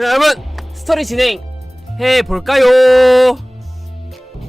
그러면 스토리 진행 해볼까요?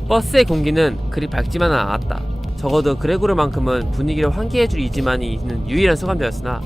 버스의 공기는 그리 밝지만은 않았다. 적어도 그레고르만큼은 분위기를 환기해줄 이지만이 있는 유일한 소감자였으나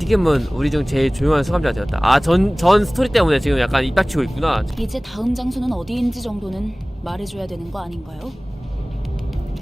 지금은 우리 중 제일 조용한 소감자가 되었다. 아, 전, 전 스토리 때문에 지금 약간 입 닥치고 있구나. 이제 다음 장소는 어디인지 정도는 말해줘야 되는 거 아닌가요?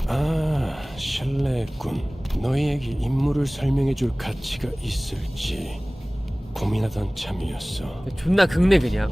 아, 실례했군. 너희에게 임무를 설명해줄 가치가 있을지 고민하던 참이었어. 존나 극내 그냥.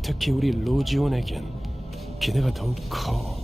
특히 우리 로지온에겐 기대가 더욱 커.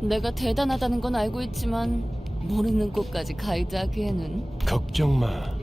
내가 대단하다는 건 알고 있지만 모르는 곳까지 가이드하기에는 걱정 마.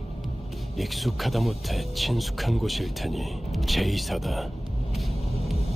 익숙하다 못해 친숙한 곳일 테니 제이사다.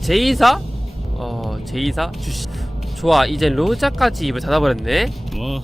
제이사? 어, 제이사? 주시. 좋아, 이제 로자까지 입을 닫아버렸네. 뭐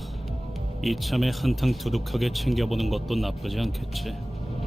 이참에 한탕 두둑하게 챙겨보는 것도 나쁘지 않겠지.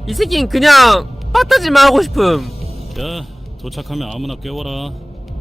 이 새끼는 그냥 빠따지만 하고 싶음. 야 도착하면 아무나 깨워라.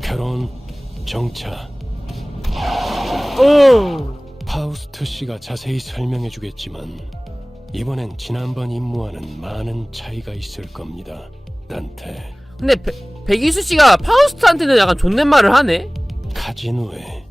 결혼, 정차. 오. 파우스트 씨가 자세히 설명해 주겠지만 이번엔 지난번 임무와는 많은 차이가 있을 겁니다. 단테 근데 배, 백이수 씨가 파우스트한테는 약간 존댓말을 하네. 카지노에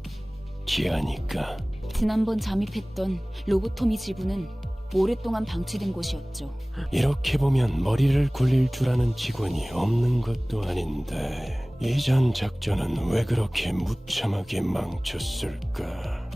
지하니까 지난번 잠입했던 로보토미 지부는 오랫동안 방치된 곳이었죠. 이렇게 보면 머리를 굴릴 줄 아는 직원이 없는 것도 아닌데 이전 작전은 왜 그렇게 무참하게 망쳤을까?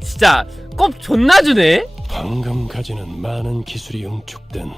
진짜 꼽 존나 주네. 방금 가지는 많은 기술이 응축된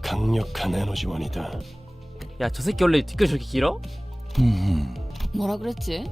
강력한 에너지원이다. 야, 저 새끼 원래 뒷글 저렇게 길어? 뭐라 그랬지?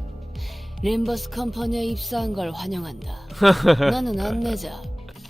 림버스 컴퍼니에 입사한 걸 환영한다. 나는 안내자.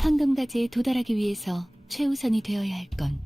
황금가지에 도달하기 위해서 최우선이 되어야 할 건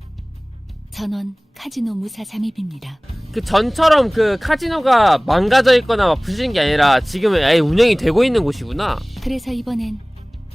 전원 카지노 무사 잠입입니다. 그 전처럼 그 카지노가 망가져 있거나 막 부시는 게 아니라 지금은 아예 운영이 되고 있는 곳이구나. 그래서 이번엔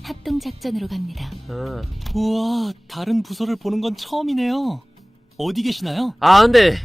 합동 작전으로 갑니다. 어. 우와, 다른 부서를 보는 건 처음이네요. 어디 계시나요? 아 근데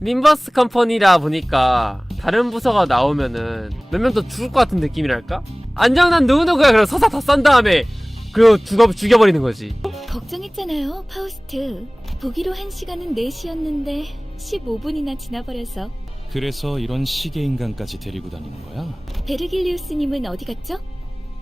림버스 컴퍼니라 보니까 다른 부서가 나오면은 몇 명 더 죽을 것 같은 느낌이랄까? 안정난 누구누구야 그럼 서사 다 싼 다음에 그리고 죽어, 죽여버리는 거지 걱정했잖아요, 파우스트. 보기로 한 시간은 4시였는데 15분이나 지나버려서. 그래서 이런 시계 인간까지 데리고 다니는 거야? 베르길리우스님은 어디 갔죠?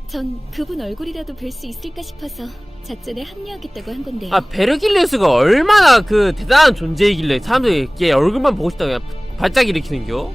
전 그분 얼굴이라도 뵐 수 있을까 싶어서 작전에 합류하겠다고 한 건데요. 아 베르길리우스가 얼마나 그 대단한 존재이길래 사람들이 걔 얼굴만 보고 싶다고 그냥 발작 일으키는겨?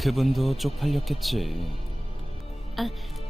그분도 쪽팔렸겠지.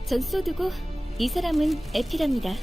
전 소드고 이 사람은 에피랍니다.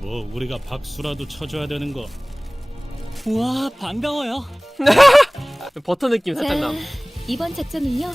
뭐 우리가 박수라도 쳐줘야 되는 거. 우와, 반가워요. 버터 느낌 살짝 자, 남 이번 작전은요.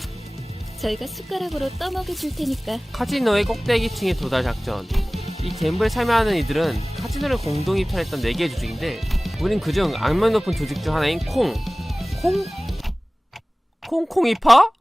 저희가 숟가락으로 떠먹여 줄 테니까 카지노의 꼭대기층에 도달 작전 이 갬블에 참여하는 이들은 카지노를 공동 입찰했던 4개의 조직인데 우린 그중 악명 높은 조직 중 하나인 콩 콩? 콩콩이파?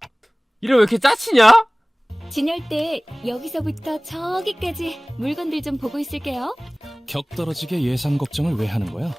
이름 왜 이렇게 짜치냐? 진열 때 여기서부터 저기까지 물건들 좀 보고 있을게요. 격 떨어지게 예산 걱정을 왜 하는 거야?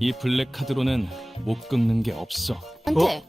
이 블랙 카드로는 못 긁는 게 없어. 한테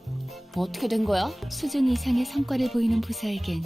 어? 떻게된 거야? 수준 이상의 성과를 보이는 부서에겐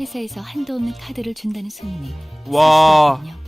회사에서 한도 없는 카드를 준다는 소문이 와 있거든요.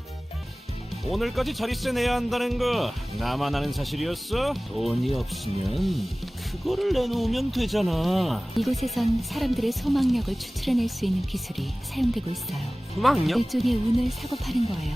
오늘까지 자리세 내야 한다는 거 나만 아는 사실이었어? 돈이 없으면 그거를 내놓으면 되잖아. 이곳에선 사람들의 소망력을 추출해낼 수 있는 기술이 사용되고 있어요. 소망력? 일종의 운을 사고 파는 거예요.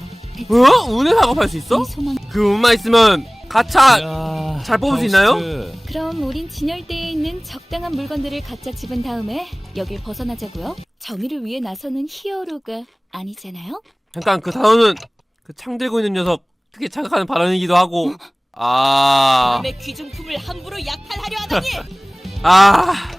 어? 운을 작업할 수 있어? 이 소망 그 운만 있으면 가차 야, 잘 뽑을 수 있나요? 그럼 우린 진열대에 있는 적당한 물건들을 갖다 집은 다음에 여길 벗어나자고요. 정의를 위해 나서는 히어로가 아니잖아요. 잠깐 그 단어는 그 창 들고 있는 녀석 특히 자극하는 발언이기도 하고 아... 남의 귀중품을 함부로 약탈하려 하다니! 아...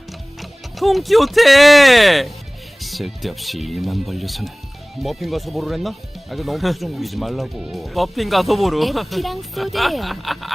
통키호테! 쓸데없이 일만 벌려서는 머핀과 소보를 했나? 아, 그 너무 표정 구기지 말라고. 머핀과 소보루 에피랑 소드예요.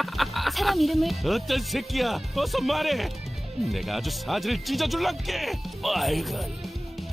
사람 이름을 어떤 새끼야? 어서 말해. 내가 아주 사지를 찢어줄란게. 빨간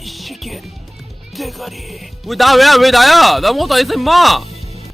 시계 대가리. 왜 나 왜야 왜 나야 나 아무것도 안 했어 임마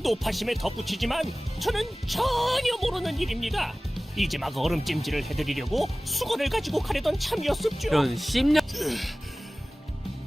노파심에 덧붙이지만 저는 전혀 모르는 일입니다. 이제 막 얼음찜질을 해드리려고 수건을 가지고 가려던 참이었습죠. 이런 씹냐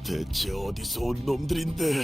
대체 어디서 온 놈들인데?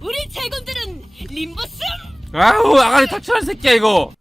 우리 제군들은 림버스 아우 아가리 닥쳐라 새끼야 이거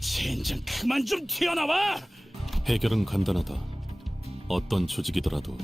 진 젠장 그만 좀 튀어나와! 해결은 간단하다. 어떤 조직이더라도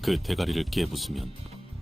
그 대가리를 깨부수면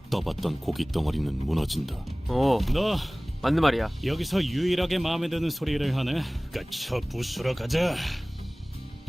떠봤던 고기 덩어리는 무너진다. 어 너 맞는 말이야 여기서 유일하게 마음에 드는 소리를 하네. 까쳐 부수러 가자.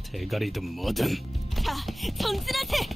대가리든 뭐든. 정진하세!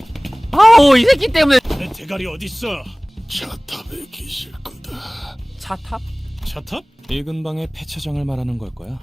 아우 이 새끼 때문에 내 대가리 어딨어? 차탑에 계실 거다. 차탑? 차탑? 이 근방의 폐차장을 말하는 걸 거야.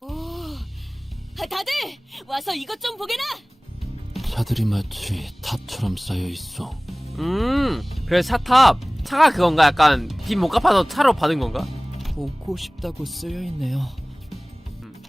오, 아, 다들 와서 이것 좀 보게나. 차들이 마치 탑처럼 쌓여 있어. 음 그래 차탑 차가 그건가 약간 빚 못 갚아서 차로 받은 건가? 보고 싶다고 쓰여 있네요.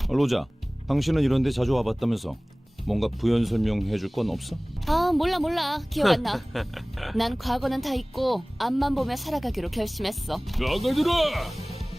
로자, 당신은 이런데 자주 와봤다면서 뭔가 부연 설명해 줄 건 없어? 아 몰라 몰라 기억 안 나. 난 과거는 다 잊고 앞만 보며 살아가기로 결심했어. 나가들아!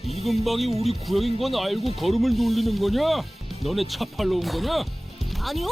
이 근방이 우리 구역인 건 알고 걸음을 놀리는 거냐? 너네 차 팔러 온 거냐? 아니요,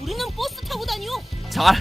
우리는 버스 타고 다녀. 잘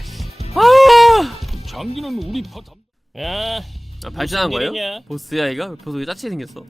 장기는 우리 파 담... 아, 아, 발전한 무슨 거예요? 일이냐? 보스야 이거? 보스 왜 짜치 생겼어?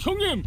형님!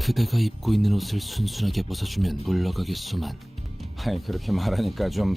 그대가 입고 있는 옷을 순순하게 벗어주면 물러가겠소만. 아이 그렇게 말하니까 좀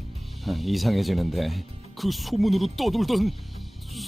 이상해지는데 그 소문으로 떠돌던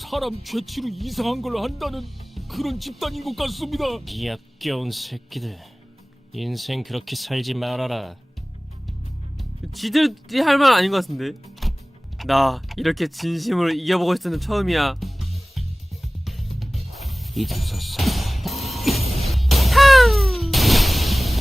사람 죄치로 이상한 걸 한다는 그런 집단인 것 같습니다. 이 역겨운 새끼들. 인생 그렇게 살지 말아라. 지들이 할 말 아닌 것 같은데 나 이렇게 진심으로 이겨보고 있었는 처음이야 잊으셨어.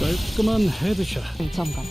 깔끔한 헤드샷. 점검.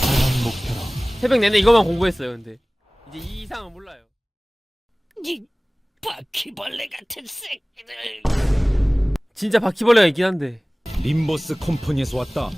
다음 목표로 새벽 내내 이것만 공부했어요 근데 이제 이 이상은 몰라요 이 바퀴벌레 같은 새끼들. 진짜 바퀴벌레가 있긴 한데 림버스 컴퍼니에서 왔다.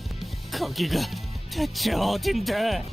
거기가 대체 어딘데?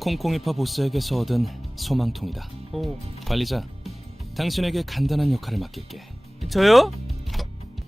콩콩이파 보스에게서 얻은 소망통이다. 어 관리자, 당신에게 간단한 역할을 맡길게. 저요?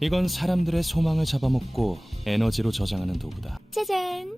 이건 사람들의 소망을 잡아먹고 에너지로 저장하는 도구다. 짜잔!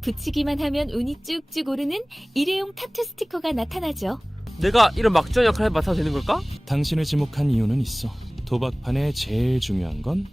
붙이기만 하면 운이 쭉쭉 오르는 일회용 타투 스티커가 나타나죠. 내가 이런 막전 역할을 맡아도 되는 걸까? 당신을 지목한 이유는 있어. 도박판의 제일 중요한 건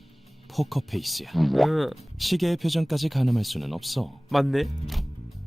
포커페이스야. 응 시계의 표정까지 가늠할 수는 없어. 맞네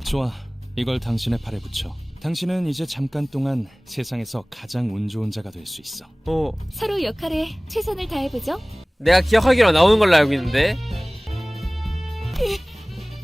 좋아, 이걸 당신의 팔에 붙여. 당신은 이제 잠깐 동안 세상에서 가장 운 좋은 자가 될 수 있어. 어 서로 역할에 최선을 다해보죠. 내가 기억하기로 나오는 걸로 알고 있는데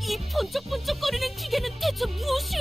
이 번쩍번쩍거리는 기계는 대체 무엇이오?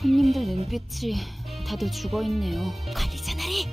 손님들 눈빛이 다들 죽어 있네요. 관리자 나리,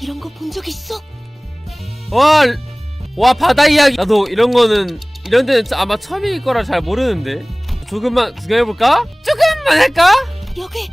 이런 거 본 적 있어? 와, 와 바다 이야기 나도 이런 거는 이런 데는 아마 처음일 거라 잘 모르는데 조금만 구경해 볼까? 조금만 할까? 여기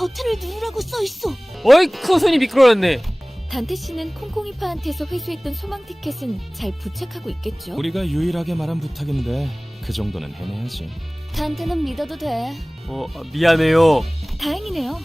버튼을 누르라고 써 있어. 어이쿠 손이 미끄러졌네 단테 씨는 콩콩이파한테서 회수했던 소망 티켓은 잘 부착하고 있겠죠? 우리가 유일하게 말한 부탁인데 그 정도는 해내야지. 단테는 믿어도 돼. 어 아, 미안해요 다행이네요.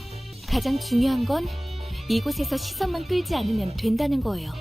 가장 중요한 건 이곳에서 시선만 끌지 않으면 된다는 거예요.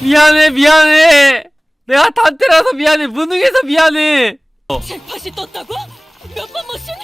미안해 미안해 내가 단테라서 미안해 무능해서 미안해 잭팟이 떴다고? 몇 번 모션?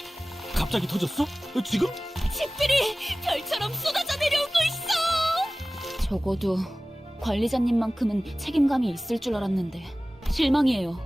갑자기 터졌어? 지금? 집들이 별처럼 쏟아져 내려오고 있어. 적어도 관리자님만큼은 책임감이 있을 줄 알았는데 실망이에요.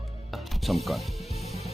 잠깐.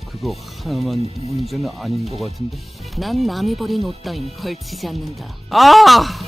그거 하나만 문제는 아닌 것 같은데. 난 남이 버린 옷 따윈 걸치지 않는다. 아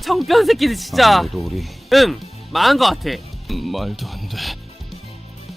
청변 새끼들 진짜 아무래도 우리 응 망한 거 같아 말도 안 돼.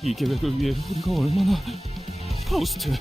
이 계획을 위해 우리가 얼마나 파우스트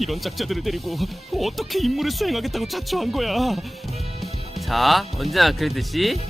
이런 작자들을 데리고 어떻게 임무를 수행하겠다고 자처한 거야? 자 언제나 그랬듯이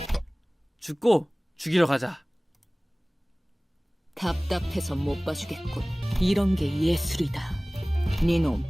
죽고 죽이러 가자 답답해서 못 봐주겠군. 이런 게 예술이다. 니놈,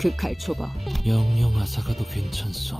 그 칼 줘봐. 영영 아사가도 괜찮소.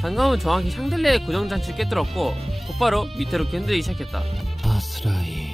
장검은 정확히 샹들리에 고정장치를 꿰뚫었고 곧바로 밑으로 견들기 시작했다 아스라이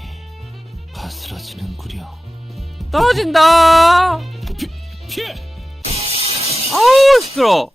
바스라지는구려. 떨어진다! 아우 시끄러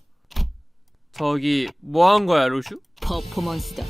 저기 뭐 한 거야 로슈? 퍼포먼스다.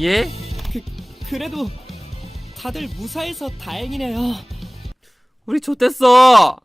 예? 그래도 다들 무사해서 다행이네요. 우리 좆됐어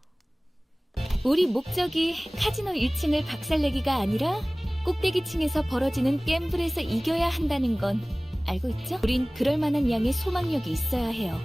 우리 목적이 카지노 1층을 박살내기가 아니라 꼭대기층에서 벌어지는 갬블에서 이겨야 한다는 건 알고 있죠? 우린 그럴 만한 양의 소망력이 있어야 해요.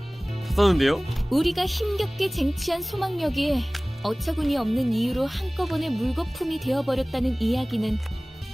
썼는데요? 우리가 힘겹게 쟁취한 소망력이 어처구니 없는 이유로 한꺼번에 물거품이 되어버렸다는 이야기는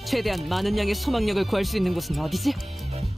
최대한 많은 양의 소망력을 구할 수 있는 곳은 어디지?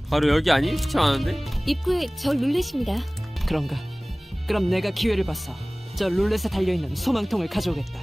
바로 여기 아니? 시청 하는데? 입구에 절 놀래십니다. 그런가? 그럼 내가 기회를 봐서 저 룰렛에 달려있는 소망통을 가져오겠다.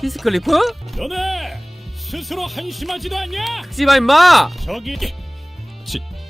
히스클리프? 너네 스스로 한심하지도 않냐? 씨발 임마! 저기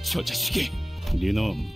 저 자식이 니놈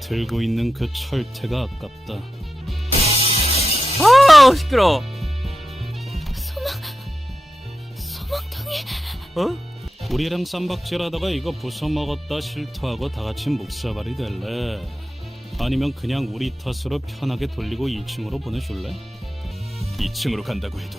들고 있는 그 철퇴가 아깝다. 아우 시끄러. 소망 소망통이 어? 우리랑 쌈박질하다가 이거 부숴 먹었다 실토하고 다 같이 묵사발이 될래? 아니면 그냥 우리 탓으로 편하게 돌리고 2층으로 보내줄래? 2층으로 간다고 해도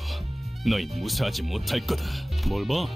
너희 무사하지 못할 거다. 뭘 봐?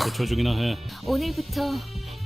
고쳐 주기나 해. 오늘부터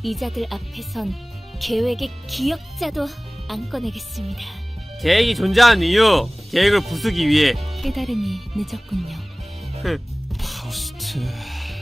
이자들 앞에선 계획의 기억자도 안 꺼내겠습니다. 계획이 존재하는 이유 계획을 부수기 위해 깨달음이 늦었군요. 파우스트.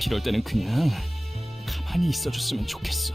이럴 때는 그냥 가만히 있어줬으면 좋겠어.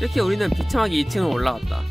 이렇게 우리는 비참하게 2층을 올라갔다